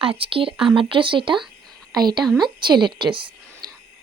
আজকের আমার ড্রেস এটা আর এটা আমার ছেলের ড্রেস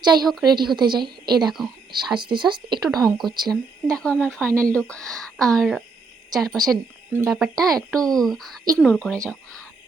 যাই হোক রেডি হতে যাই। এ দেখো সাজতে সাজতে একটু ঢং করছিলাম। দেখো আমার ফাইনাল লুক আর চারপাশের ব্যাপারটা একটু ইগনোর করে যাও।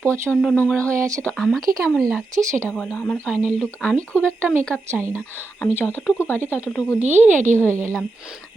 প্রচণ্ড নোংরা হয়ে আছে, তো আমাকে কেমন লাগছে সেটা বলো। আমার ফাইনাল লুক আমি খুব একটা মেকআপ জানি না। আমি যতটুকু পারি ততটুকু দিয়েই রেডি হয়ে গেলাম।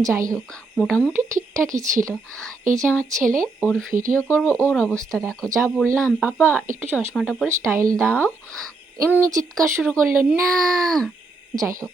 যাই হোক, মোটামুটি ঠিকঠাকই ছিল। এই যে আমার ছেলে, ওর ভিডিও করব, ওর অবস্থা দেখো। যা বললাম, পাপা, একটু চশমাটা পরে স্টাইল দাও। এমনি চিৎকার শুরু করল, না। যাই হোক,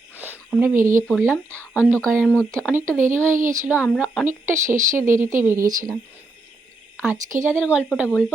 আমরা বেরিয়ে পড়লাম। অন্ধকারের মধ্যে অনেকটা দেরি হয়ে গিয়েছিল, আমরা অনেকটা শেষে দেরিতে বেরিয়েছিলাম। আজকে যাদের গল্পটা বলব,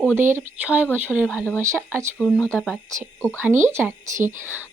ওদের ছয় বছরের ভালোবাসা আজ পূর্ণতা পাচ্ছে। ওখানেই যাচ্ছি।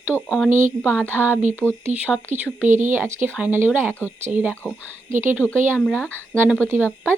তো অনেক বাধা, বিপত্তি সব কিছু পেরিয়ে আজকে ফাইনালি ওরা এক হচ্ছে। এই দেখো গেটে ঢুকেই আমরা গণপতি বাপ্পা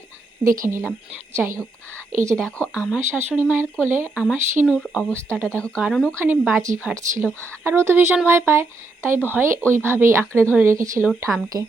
দেখে নিলাম। যাই হোক, এই যে দেখো, আমার শাশুড়ি মায়ের কোলে আমার শিনুর অবস্থাটা দেখো, কারণ ওখানে বাজি ফাটছিল। আর ও তো ভীষণ ভয় পায়, তাই ভয়ে ওইভাবেই আঁকড়ে ধরে রেখেছিল ঠামকে।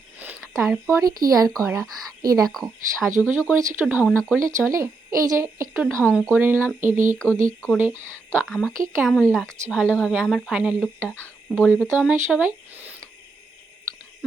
তারপরে কি আর করা? এই দেখো, সাজুগুজু করেছি, একটু ঢং না করলে চলে? এই যে, একটু ঢং করে নিলাম, এদিক ওদিক করে। তো আমাকে কেমন লাগছে ভালোভাবে, আমার ফাইনাল লুকটা বলবে তো আমায় সবাই?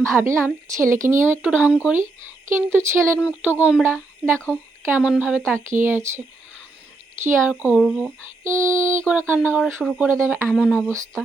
ভাবলাম ছেলেকে নিয়েও একটু ঢং করি, কিন্তু ছেলের মুখ তো গোমড়া। দেখো, কেমনভাবে তাকিয়ে আছে। কী আর করব? ই করে কান্না করা শুরু করে দেবে, এমন অবস্থা।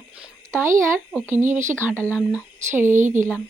তাই আর ওকে নিয়ে বেশি ঘাঁটালাম না, ছেড়েই দিলাম।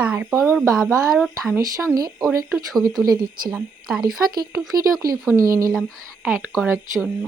তারপর ওর বাবা আর ওর ঠামের সঙ্গে ওর একটু ছবি তুলে দিচ্ছিলাম। তারই ফাঁকে একটু ভিডিও ক্লিপও নিয়ে নিলাম অ্যাড করার জন্য।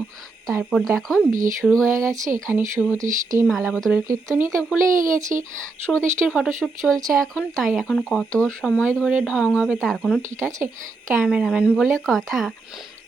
তারপর দেখো, বিয়ে শুরু হয়ে গেছে। এখানে শুভদৃষ্টি মালা বদলের ক্লিপ তো নিতে ভুলেই গেছি। শুভদৃষ্টির ফটোশ্যুট চলছে এখন, তাই এখন কত সময় ধরে ঢং হবে তার কোনো ঠিক আছে? ক্যামেরাম্যান বলে কথা।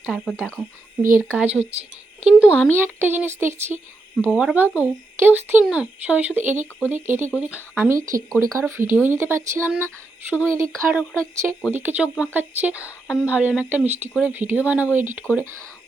তারপর দেখো, বিয়ের কাজ হচ্ছে। কিন্তু আমি একটা জিনিস দেখছি বর বাবু কেউ স্থির নয়। সবাই শুধু এদিক, ওদিক এদিক, ওদিক। আমি ঠিক করে কারও ভিডিওই নিতে পারছিলাম না। শুধু এদিক ঘাড় ঘোরাচ্ছে, ওদিকে চোখ মাকাচ্ছে আমি ভাবলাম একটা মিষ্টি করে ভিডিও বানাবো এডিট করে।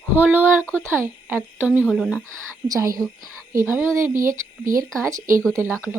হলো আর কোথায়? একদমই হলো না। যাই হোক এইভাবে ওদের বিয়ের বিয়ের কাজ এগোতে লাগল।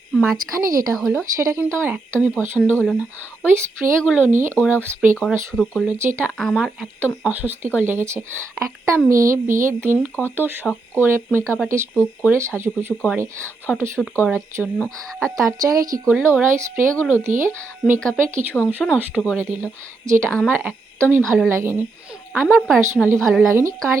মাঝখানে যেটা হলো, সেটা কিন্তু আমার একদমই পছন্দ হলো না। ওই স্প্রেগুলো নিয়ে ওরা স্প্রে করা শুরু করল, যেটা আমার একদম অস্বস্তিকর লেগেছে। একটা মেয়ে বিয়ের দিন কত শখ করে মেকআপ আর্টিস্ট বুক করে সাজুগুজু করে ফটোশ্যুট করার জন্য। আর তার জায়গায় কী করল, ওরা ওই স্প্রেগুলো দিয়ে মেকআপের কিছু অংশ নষ্ট করে দিল, যেটা আমার একদমই ভালো লাগেনি। আমার পার্সোনালি ভালো লাগেনি, কার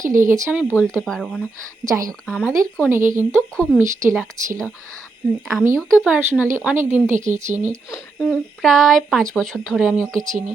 কী লেগেছে আমি বলতে পারব না। যাই হোক, আমাদের কনেকে কিন্তু খুব মিষ্টি লাগছিল। আমি ওকে পার্সোনালি অনেক দিন থেকেই চিনি। প্রায় পাঁচ বছর ধরে আমি ওকে চিনি,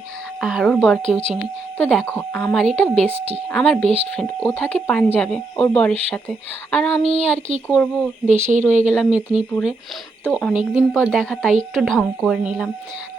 আর ওর বরকেও চিনি। তো দেখো, আমার এটা বেস্টি আমার বেস্ট ফ্রেন্ড ও থাকে পাঞ্জাবে, ওর বরের সাথে। আর আমি আর কি করব? দেশেই রয়ে গেলাম মেদিনীপুরে। তো অনেক দিন পর দেখা, তাই একটু ঢং করে নিলাম।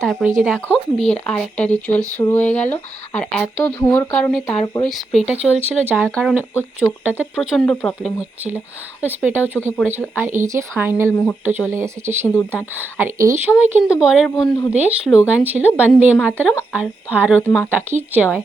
তারপরে যে দেখো, বিয়ের আর একটা রিচুয়াল শুরু হয়ে গেল। আর এত ধুঁয়োর কারণে তারপরে ওই স্প্রেটা চলছিল, যার কারণে ওর চোখটাতে প্রচণ্ড প্রবলেম হচ্ছিল। ওই স্প্রেটাও চোখে পড়েছিল। আর এই যে ফাইনাল মুহূর্ত চলে এসেছে সিঁদুরদান আর এই সময় কিন্তু বরের বন্ধুদের স্লোগান ছিল, বন্দে মাতরম আর ভারত মাতা কি জয়।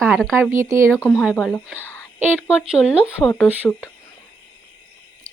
কার কার বিয়েতে এরকম হয় বলো? এরপর চলল ফটোশ্যুট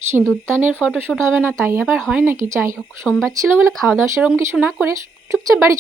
সিঁদুরদানের ফটোশ্যুট হবে না, তাই আবার হয় নাকি? যাই হোক, সোমবার ছিল বলে খাওয়া দাওয়া সেরকম কিছু না করে চুপচাপ বাড়ি